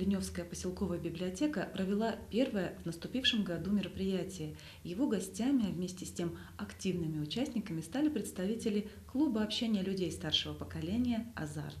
Леневская поселковая библиотека провела первое в наступившем году мероприятие. Его гостями, а вместе с тем активными участниками стали представители клуба общения людей старшего поколения «Азарт».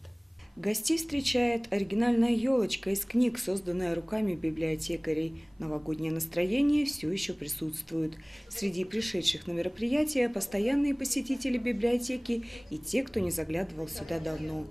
Гостей встречает оригинальная елочка из книг, созданная руками библиотекарей. Новогоднее настроение все еще присутствует. Среди пришедших на мероприятие постоянные посетители библиотеки и те, кто не заглядывал сюда давно.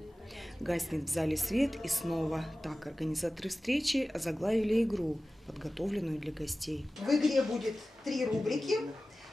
Гаснет в зале свет и снова. Так организаторы встречи озаглавили игру, подготовленную для гостей. В игре будет три рубрики.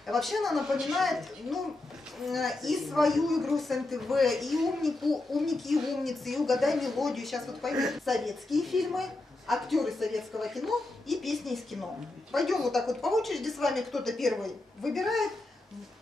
Вообще она напоминает ну, э, и свою игру с НТВ, и умнику, умники и умницы, и угадай мелодию. Сейчас вот пойдем. Советские фильмы, актеры советского кино и песни из кино. Пойдем вот так вот по очереди с вами, кто-то первый выбирает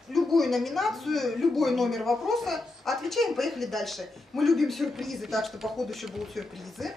любую номинацию, любой номер вопроса, отвечаем, поехали дальше. Мы любим сюрпризы, так что по ходу еще будут сюрпризы.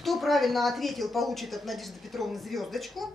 Кто правильно ответил, получит от Надежды Петровны звездочку.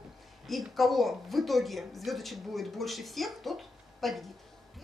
И кого в итоге звездочек будет больше всех, тот победит.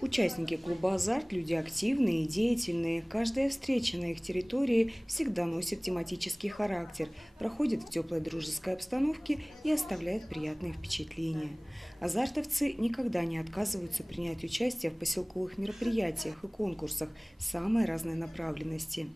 Участники клуба «Азарт» – люди активные и деятельные. Каждая встреча на их территории всегда носит тематический характер, проходит в теплой дружеской обстановке и оставляет приятные впечатления. Азартовцы никогда не отказываются принять участие в поселковых мероприятиях и конкурсах самой разной направленности.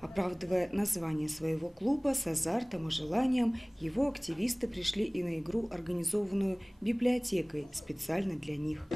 Оправдывая название своего клуба с азартом и желанием, его активисты пришли и на игру, организованную библиотекой специально для них.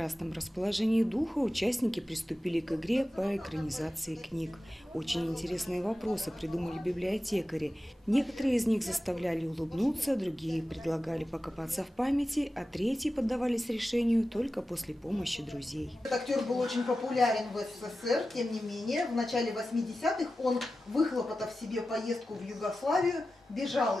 Прекрасном расположении духа участники приступили к игре по экранизации книг. Очень интересные вопросы придумали библиотекари. Некоторые из них заставляли улыбнуться, другие предлагали покопаться в памяти, а третьи поддавались решению только после помощи друзей. Этот актер был очень популярен в СССР, тем не менее, в начале 80-х он, выхлопотав себе поездку в Югославию, бежал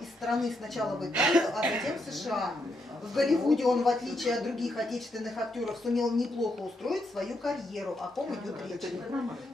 из страны сначала в Италию, а затем в США. В Голливуде он, в отличие от других отечественных актеров, сумел неплохо устроить свою карьеру. О ком идет речь?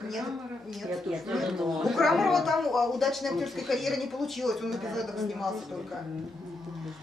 Нет, нет, нет. нет. У Крамарова там а, удачной актерской карьеры не получилось, он в эпизодах снимался только.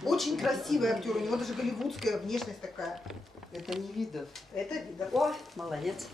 Очень красивый актер, у него даже голливудская внешность такая. Это не видов. Это видов. О, молодец.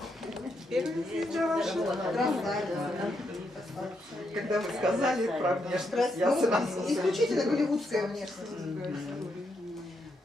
Когда вы сказали про внешность, я сразу... Исключительно голливудская внешность.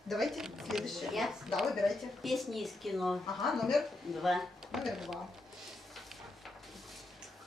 Давайте, следующее. Я? Да, выбирайте. Песни из кино. Ага, номер? Два. Номер два.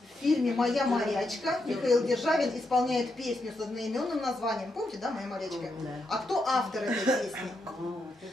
В фильме «Моя морячка» Михаил Державин исполняет песню с одноименным названием. Помните, да, «Моя морячка»? А кто автор этой песни?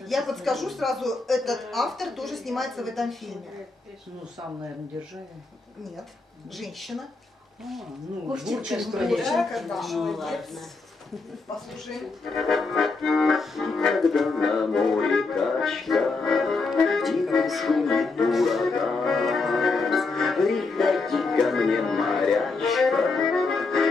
Я подскажу сразу, этот автор тоже снимается в этом фильме. Ну, сам, наверное, Державин. Нет, женщина. А, ну, Гурченко, Гурченко, Гурченко, да, Ну ладно. Послушаем. Когда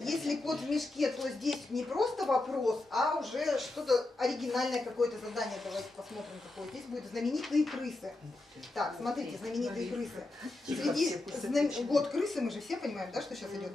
Если кот в мешке, то здесь не просто вопрос, а уже что-то оригинальное какое-то задание. Давайте посмотрим, какое. Здесь будет знаменитые крысы. Так, смотрите, знаменитые крысы. Среди знам- год крысы, мы же все понимаем, да, что сейчас идет?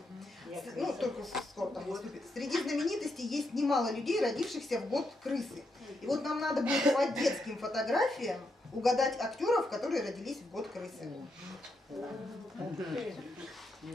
Ну, только скоро там наступит. Среди знаменитостей есть немало людей, родившихся в год крысы. И вот нам надо будет по детским фотографиям угадать актеров, которые родились в год крысы.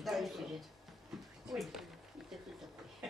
Давайте.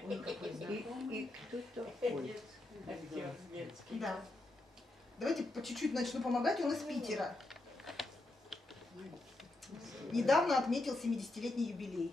И, и кто такой? Да. Давайте по чуть-чуть начну помогать. Он из Питера. Недавно отметил 70-летний юбилей.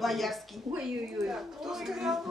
Боярский. Ой-ой-ой. Кто сказал?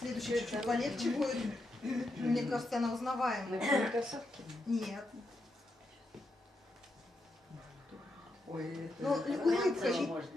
Следующий чуть-чуть полегче будет. Мне кажется, она узнаваемая. Нет. Ой, Ну, улыбка,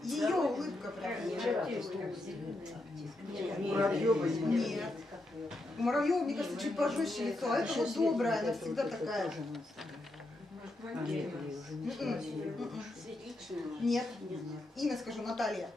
ее улыбка прям. Муравьева Нет. У Муравьева, мне кажется, чуть пожестче лицо, а это вот добрая, она всегда такая. М-м. М-м. Нет. Имя скажу, Наталья.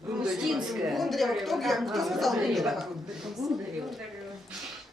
Устинская. Бондарева, кто, кто сказал Бондарева?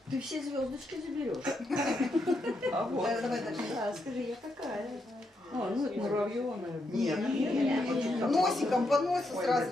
Ты все звездочки заберешь. А вот. Давай, давай. Да, скажи, я какая? Ну это Муравьева, наверное. Нет. нет, нет. Носиком по носу сразу.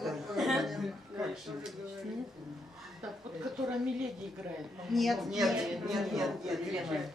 Так, вот которая Миледи играет. Нет, Нет, нет. нет, нет, нет, нет.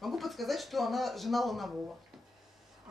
Могу подсказать, что она жена Ланового.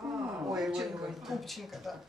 Ой, да.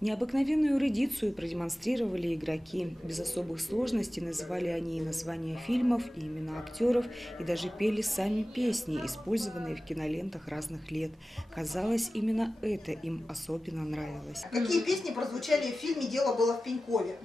Необыкновенную эрудицию продемонстрировали игроки. Без особых сложностей называли они и названия фильмов, и имена актеров, и даже пели сами песни, использованные в кинолентах разных лет. Казалось, именно это им особенно нравилось. Какие песни прозвучали в фильме «Дело было в Пенькове»?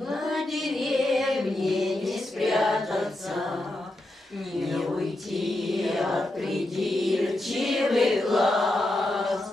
На деревне не спрятаться, не уйти от глаз,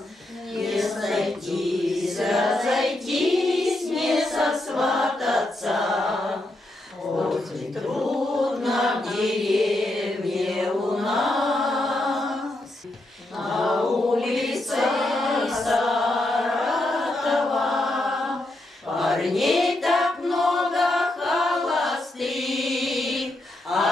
не сойтись, разойтись, не сосвататься. Очень трудно в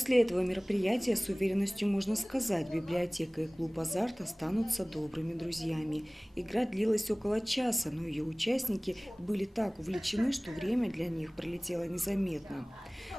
После этого мероприятия с уверенностью можно сказать, библиотека и клуб «Азарт» останутся добрыми друзьями. Игра длилась около часа, но ее участники были так увлечены, что время для них пролетело незаметно.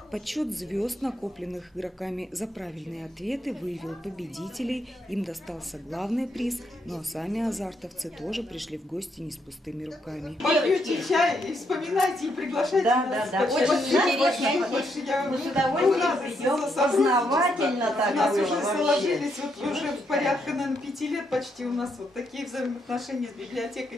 Подсчет звезд, накопленных игроками за правильные ответы, выявил победителей. Им достался главный приз, ну а сами азартовцы тоже пришли в гости не с пустыми руками. Попьете чай и вспоминайте и приглашайте Да, нас. да, да. Больше- Очень интересно. больше я Мы с удовольствием придем. Познавательно так У нас было уже вообще. сложились вот уже порядка, наверное, пяти лет почти у нас вот такие взаимоотношения с библиотекой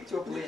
теплые.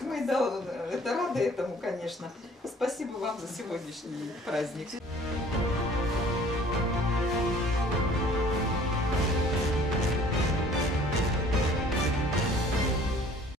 Мы да, это рады этому, конечно. Спасибо вам за сегодняшний праздник.